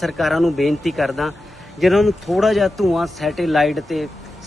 ਸਰਕਾਰਾਂ ਨੂੰ ਬੇਨਤੀ ਕਰਦਾ ਜਿਹਨਾਂ ਨੂੰ ਥੋੜਾ ਜਿਹਾ ਧੂਆਂ ਸੈਟੇਲਾਈਟ ਤੇ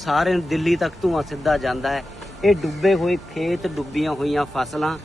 ਸਾਰੇ ਦਿੱਲੀ ਤੱਕ ਧੂਆਂ ਸਿੱਧਾ ਜਾਂਦਾ ਹੈ, ਇਹ ਡੁੱਬੇ ਹੋਏ ਖੇਤ ਡੁੱਬੀਆਂ ਹੋਈਆਂ ਫਸਲਾਂ,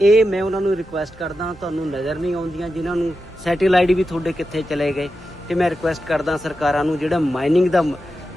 ਇਹ ਮੈਂ ਉਹਨਾਂ ਨੂੰ ਰਿਕੁਐਸਟ ਕਰਦਾ, ਤੁਹਾਨੂੰ ਨਜ਼ਰ ਨਹੀਂ ਆਉਂਦੀਆਂ, ਜਿਨ੍ਹਾਂ ਨੂੰ ਸੈਟੇਲਾਈਟ ਵੀ ਤੁਹਾਡੇ ਕਿੱਥੇ ਚਲੇ ਗਏ, ਤੇ ਮੈਂ ਰਿਕੁਐਸਟ ਕਰਦਾ ਸਰਕਾਰਾਂ ਨੂੰ ਜਿਹੜਾ ਮਾਈਨਿੰਗ ਦਾ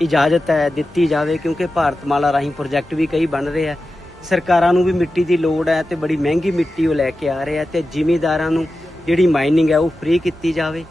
ਇਜਾਜ਼ਤ ਹੈ, ਦਿੱਤੀ ਜਾਵੇ, ਕਿਉਂਕਿ ਭਾਰਤਮਾਲਾ ਰਾਹੀਂ ਪ੍ਰੋਜੈਕਟ ਵੀ ਕਈ ਬਣ ਰਹੇ ਆ ਸਰਕਾਰਾਂ ਨੂੰ ਵੀ ਮਿੱਟੀ ਦੀ ਲੋੜ ਹੈ ਤੇ ਬੜੀ ਮਹਿੰਗੀ ਮਿੱਟੀ ਉਹ ਲੈ ਕੇ ਆ ਰਹੇ ਆ ਤੇ ਜ਼ਿਮੀਦਾਰਾਂ ਨੂੰ ਜਿਹੜੀ ਮਾਈਨਿੰਗ ਹੈ ਉਹ ਫ੍ਰੀ ਕੀਤੀ ਜਾਵੇ।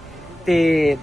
ਤੇ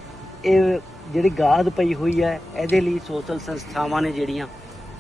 ਇਹ ਜਿਹੜੀ ਗਾਦ ਪਈ ਹੋਈ ਹੈ, ਇਹਦੇ ਲਈ ਸੋਸ਼ਲ ਸੰਸਥਾਵਾਂ ਨੇ ਜਿਹੜੀਆਂ,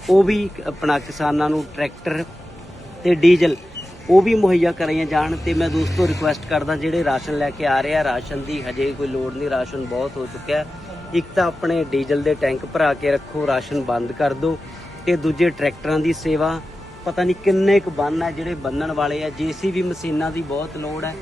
ਉਹ ਵੀ ਆਪਣਾ ਕਿਸਾਨਾਂ ਨੂੰ ਟਰੈਕਟਰ ਤੇ ਡੀਜ਼ਲ, ਉਹ ਵੀ ਮੁਹੱਈਆ ਕਰਾਈਆਂ ਜਾਣ ਤੇ ਮੈਂ ਦੋਸਤੋ ਰਿਕੁਐਸਟ ਕਰਦਾ, ਜਿਹੜੇ ਰਾਸ਼ਨ ਲੈ ਕੇ ਆ ਰਹੇ ਆ ਰਾਸ਼ਨ ਦੀ ਹਜੇ ਕੋਈ ਲੋੜ ਨਹੀਂ, ਰਾਸ਼ਨ ਬਹੁਤ ਹੋ ਚੁੱਕਿਆ ਇੱਕ ਤਾਂ ਆਪਣੇ ਡੀਜ਼ਲ ਦੇ ਟੈਂਕ ਭਰਾ ਕੇ ਰੱਖੋ, ਰਾਸ਼ਨ ਬੰਦ ਕਰ ਦਿਓ ਤੇ ਦੂਜੇ ਟਰੈਕਟਰਾਂ ਦੀ ਸੇਵਾ, ਪਤਾ ਨਹੀਂ ਕਿੰਨੇ ਕੁ ਬੰਨ ਹੈ, ਜਿਹੜੇ ਬੰਨਣ ਵਾਲੇ ਆ, ਜੀਸੀਬੀ ਮਸ਼ੀਨਾਂ ਦੀ ਬਹੁਤ ਲੋੜ ਹੈ।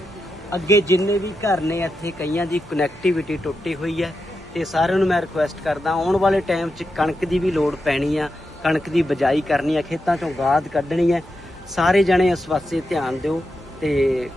ਅੱਗੇ ਜਿੰਨੇ ਵੀ ਘਰ ਨੇ ਇੱਥੇ ਕਈਆਂ ਦੀ ਕਨੈਕਟੀਵਿਟੀ ਟੁੱਟੀ ਹੋਈ ਹੈ ਤੇ ਸਾਰਿਆਂ ਨੂੰ ਮੈਂ ਰਿਕੁਐਸਟ ਕਰਦਾ, ਆਉਣ ਵਾਲੇ ਟਾਈਮ 'ਚ ਕਣਕ ਦੀ ਵੀ ਲੋੜ ਪੈਣੀ ਆ, ਕਣਕ ਦੀ ਬਜਾਈ ਕਰਨੀ ਆ, ਖੇਤਾਂ 'ਚੋਂ ਗਾਦ ਕੱਢਣੀ ਹੈ। ਸਾਰੇ ਜਣੇ ਇਸ ਪਾਸੇ ਧਿਆਨ ਦਿਓ ਤੇ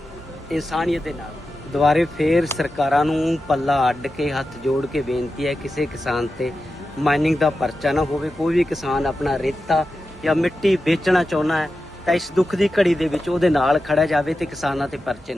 ਇਨਸਾਨੀਅਤ ਦੇ ਨਾਲ। ਦੁਬਾਰੇ ਫੇਰ ਸਰਕਾਰਾਂ ਨੂੰ ਪੱਲਾ ਅੱਡ ਕੇ, ਹੱਥ ਜੋੜ ਕੇ ਬੇਨਤੀ ਹੈ, ਕਿਸੇ ਕਿਸਾਨ ਤੇ ਮਾਈਨਿੰਗ ਦਾ ਪਰਚਾ ਨਾ ਹੋਵੇ, ਕੋਈ ਵੀ ਕਿਸਾਨ ਆਪਣਾ ਰੇਤਾ ਜਾਂ ਮਿੱਟੀ ਵੇਚਣਾ ਚਾਹੁੰਦਾ ਹੈ, ਤਾਂ ਇਸ ਦੁੱਖ ਦੀ ਘੜੀ ਦੇ ਵਿੱਚ ਉਹਦੇ ਨਾਲ ਖੜਾ ਜਾਵੇ ਤੇ ਕਿਸਾਨਾਂ ਤੇ ਪਰਚੇ ਨਾ